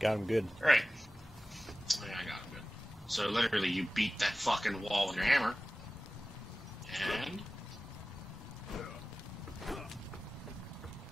Got him good. Right. Oh, yeah, I got him good. So literally, you beat that fucking wall with your hammer. And.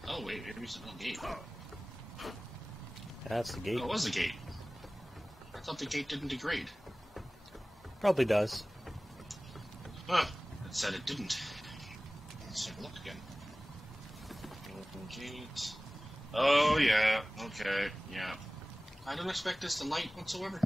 Oh, wait, maybe it's a gate. That's the gate. Oh, it was a gate. I thought the gate didn't degrade. Probably does. Huh. It said it didn't. Let's take a look again. Open gate. Oh, yeah. Okay. Yeah. I don't expect this to light whatsoever.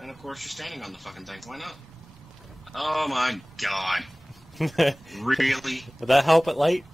And of course, you're standing on the fucking thing. Why not? Oh my god. Really? Would that help at light?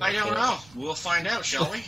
I don't know. We'll find out, shall we? I'm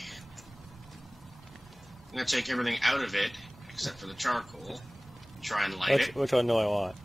gonna take everything out of it, except for the charcoal. Try and light Which, it. which one do I want?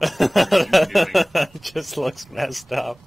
Doing? Just looks messed up.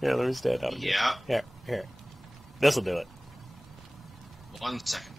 Here, let me stand up. Yeah. Here, here. This'll do it. One second.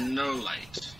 No light.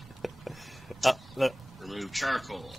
Uh, oh, look. Remove charcoal.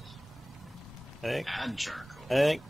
I think. Add charcoal. I think.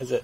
Is it?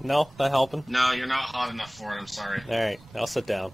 No, not helping. No, you're not hot enough for it. I'm sorry. All right, I'll sit down.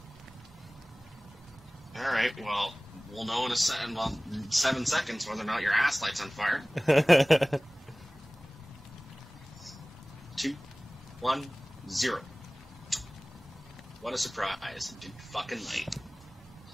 All right. Well, we'll know in a se- well, seven seconds whether or not your ass light's on fire. Two, one, zero. What a surprise! Did fucking light.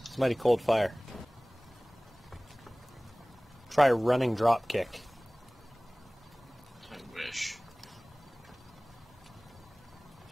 it's mighty cold fire. Try a running drop kick. I wish.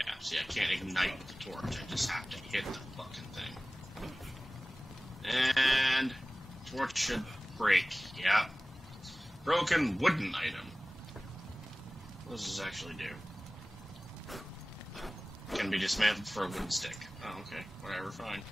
Yeah. See, I can't ignite the torch. I just have to hit the fucking thing. And torch should break. Yeah. Broken wooden item. What does this actually do? Can be dismantled for a wooden stick. Oh, okay. Whatever, fine.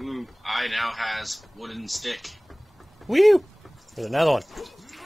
Ooh, I now has wooden stick. Woo! There's another one.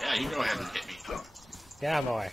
Yeah, you go ahead and hit me. Yeah, boy.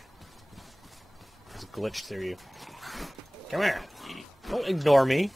Just glitched through you. Come here. Don't ignore me.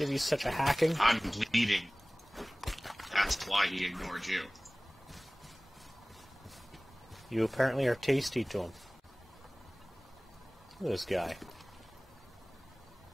Give you such a hacking. I'm bleeding. That's why he ignored you. You apparently are tasty to him. Look at this guy.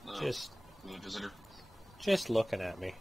No, Just visitor. just looking at me.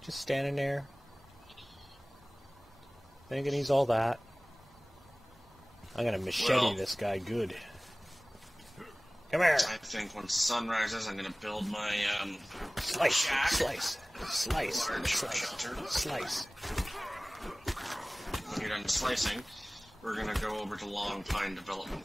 Just standing there. Thinking he's all that. I'm gonna machete Well- this guy good. Come here. I think when sun rises, I'm gonna build my um, Slice, shack. slice, slice, Large slice, shelter. slice. When you're done slicing, we're gonna go over to Long Pine Development.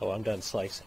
Oh, I'm done slicing.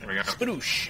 There we go. Spadoosh.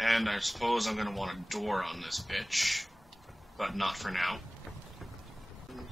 And I suppose I'm gonna want a door on this bitch, but not for now.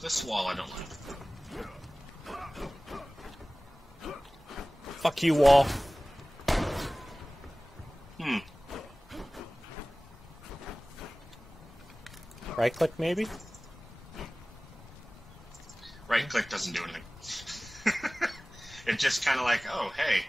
This wall I don't like. Fuck you, wall. Hmm. Right click, maybe? Right click doesn't do anything. it just kind of like, oh hey,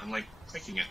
I'm like clicking it.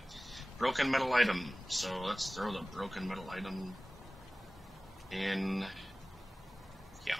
Broken metal item. So let's throw the broken metal item in. Yeah.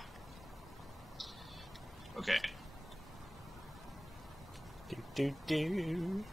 Okay. Do, do.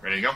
Ready to go?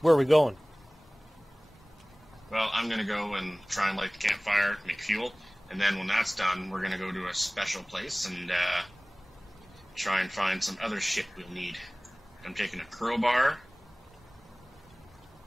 Where are we going? Well, I'm gonna go and try and light the campfire, make fuel, and then when that's done, we're gonna go to a special place and uh, try and find some other shit we'll need. I'm taking a crowbar.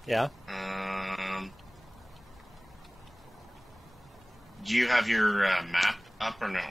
Yeah. Um, do you have your uh, map up or no?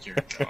Dear God.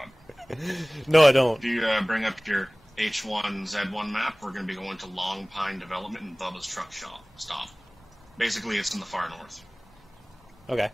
no, I don't. If you uh, bring up your H1Z1 map, we're going to be going to Long Pine Development and Bubba's Truck Shop Stop. Basically, it's in the far north. Okay.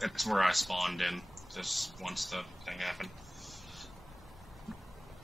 That's where I spawned in just once the thing happened.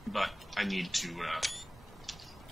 But I need to uh,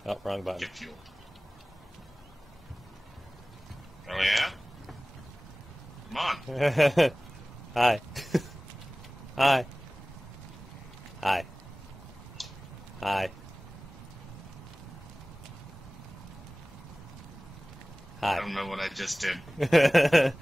Oh, wrong button. get fuel. Oh yeah? Come on. Hi. Hi. Hi. Hi. I don't know what I just did.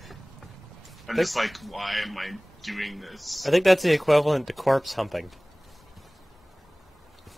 I'm just like, why am I doing this? I think that's the equivalent to corpse humping.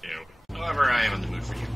Ew. However, I am in the mood for you.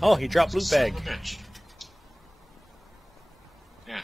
Oh, he dropped loot bag. of a bitch. Yeah.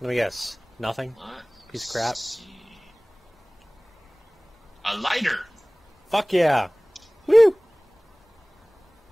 Let me guess. Nothing? What? Piece of crap. A lighter. Fuck yeah! Woo!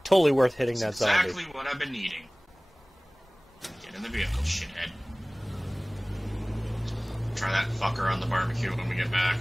Totally worth hitting That's that zombie. exactly what I've been needing. Get in the vehicle, shithead. Try that fucker on the barbecue when we get back.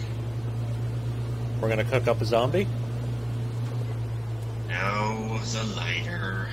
We're gonna cook up a zombie? No, the lighter.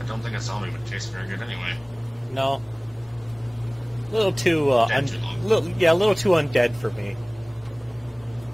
I don't think a zombie would taste very good anyway. No. A little too, uh, un- too little, yeah, a little too undead for me.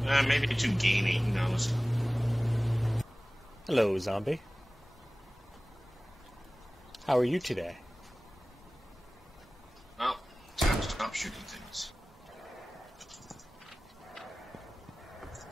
Uh, maybe too gamey, who knows? Hello, zombie. How are you today? Well, time to stop shooting things.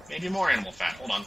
Maybe more animal fat. Hold on.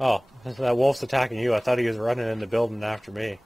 Oh, that wolf's attacking you. I thought he was running in the building after me.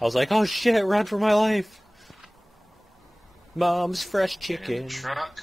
I was like, oh shit, run for my life. Mom's fresh chicken. truck.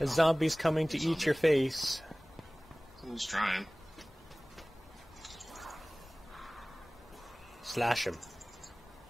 A zombie's coming to eat your face. Who's trying? Slash him.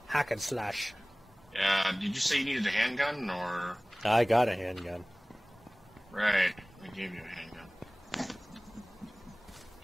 Hack and slash. Yeah, did you say you needed a handgun, or... I got a handgun. Right, I gave you a handgun.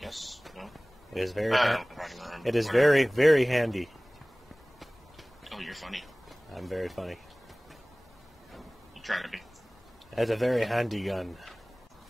Yes? No? It is very, I ha- don't know if I can remember. it is Whatever. very, very handy. Oh, you're funny. I'm very funny. You try to be. That's a very handy gun.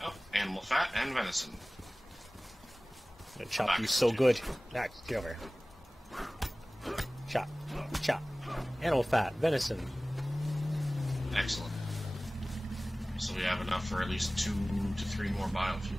Oh, animal fat and venison. It chop back. you so good. Ah, get over. Chop. Chop. Animal fat. Venison. Excellent. So we have enough for at least two to three more biofuel.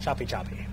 Choppy choppy.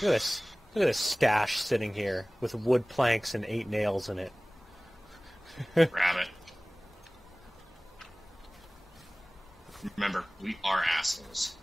Look at this. Look at this stash sitting here with wood planks and eight nails in it. Grab it. Remember, we are assholes.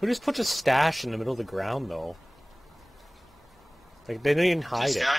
Who just puts a stash in the middle of the ground though? Like they didn't even hide this it. guy?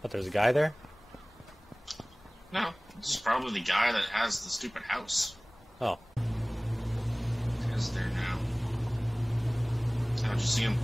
But there's a guy there? No. This is probably the guy that has the stupid house. Oh. Is there now? How'd you see him?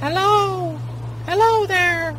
Hello! Hello there!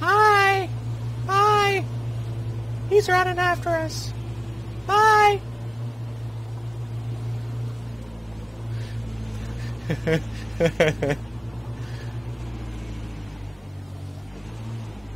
Hi! Hi! He's running after us! Hi!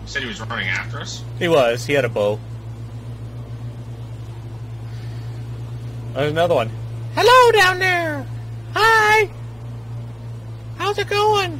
You said he was running after us? he was. He had a bow. There's another one. Hello down there! Hi! How's it going?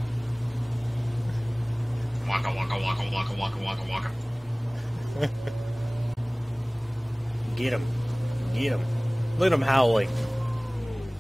Waka waka waka waka waka waka waka. Get him. Get him. Look at him howling.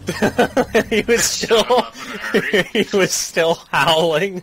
he was still Shut him up in a hurry. he was still howling.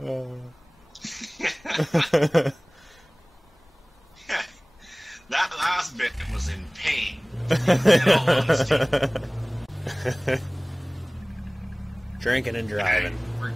that last bit was in pain. In all honesty. Drinking and driving. We're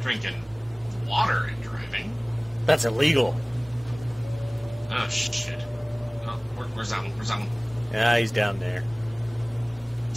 drinking water and driving. That's illegal. Oh shit. Oh, where, where's that one? Where's that one? Yeah, he's down there.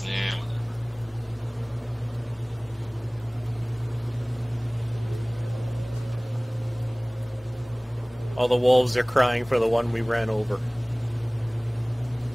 Yeah, whatever. All the wolves are crying for the one we ran over.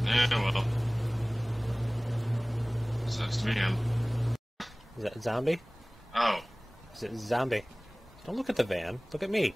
Yeah, well. Sucks to be him. Is that a zombie? Oh, Is it a zombie? Don't look at the van. Look at me.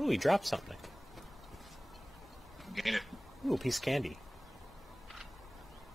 Ooh, he dropped something. get it. Ooh, a piece of candy.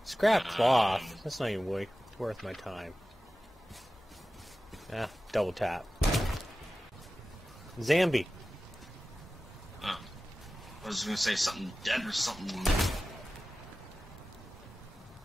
Scrap cloth. That's not even wo- worth my time. Ah, double tap. Zambi. Oh. I was gonna say something dead or something.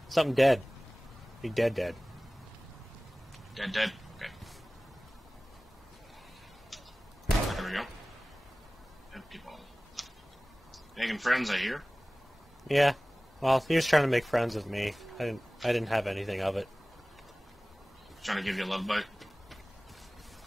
Something dead. Be dead dead. Dead, dead. Okay. There we go. Empty ball. Making friends, I hear. Yeah. Well, he was trying to make friends with me. I didn't. I didn't have anything of it. Trying to give you a love bite.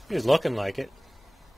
He was looking like it.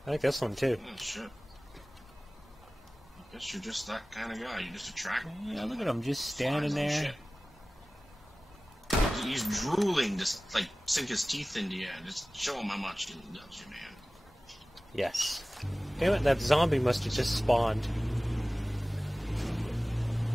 I think this one too. Oh shit. I guess you're just that kind of guy. You're just attract. Yeah, look at him just standing flies and there. He's drooling, just like sink his teeth into you. and Just show him how much he loves you, man. Yes. Damn it! That zombie must have just spawned.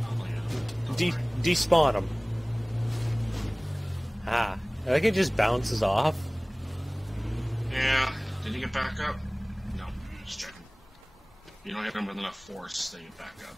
Oh, yeah. De- despawn him. Ah. I think it just bounces off. Yeah. Did he get back up? No. Just checking. You don't hit him with enough force, they get back up.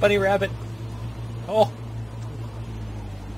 Bunny rabbit. Oh.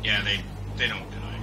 Yeah, they they don't die.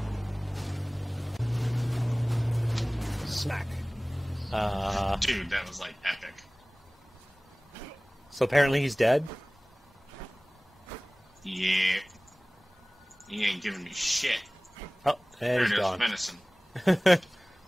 Smack. Uh. Dude, that was like epic. So apparently he's dead. Yeah. He ain't giving me shit. Oh, and There he's it is, gone. venison.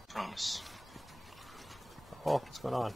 Promise. Oh, what's going on?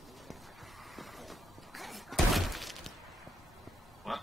What?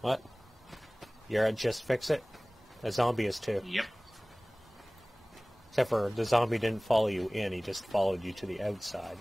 What? You're at just fix it? A zombie is too. Yep. Except for the zombie didn't follow you in, he just followed you to the outside.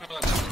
Ah, well, that's okay.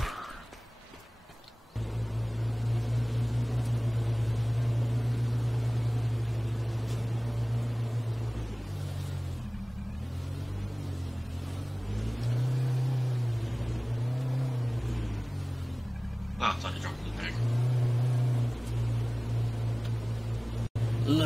Oh, I thought you dropped the bag.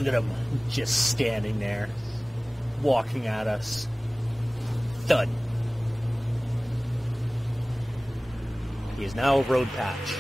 Look at him just standing there, walking at us. Thud. He is now a road patch.